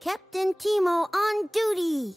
Captain Teemo on duty.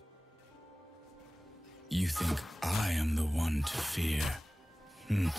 You think I am the one to fear? Hmm.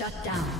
Shut down.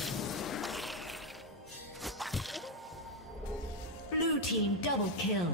Double kill.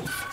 you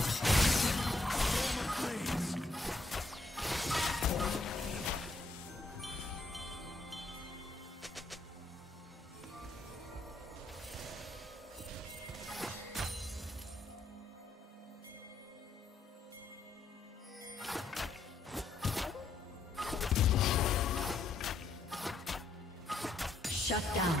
Shut down.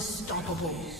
Unstoppable.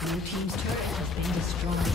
Blue Team's turret has been destroyed.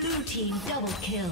Blue Team double kill.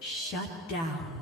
Shut down.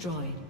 Destroyed.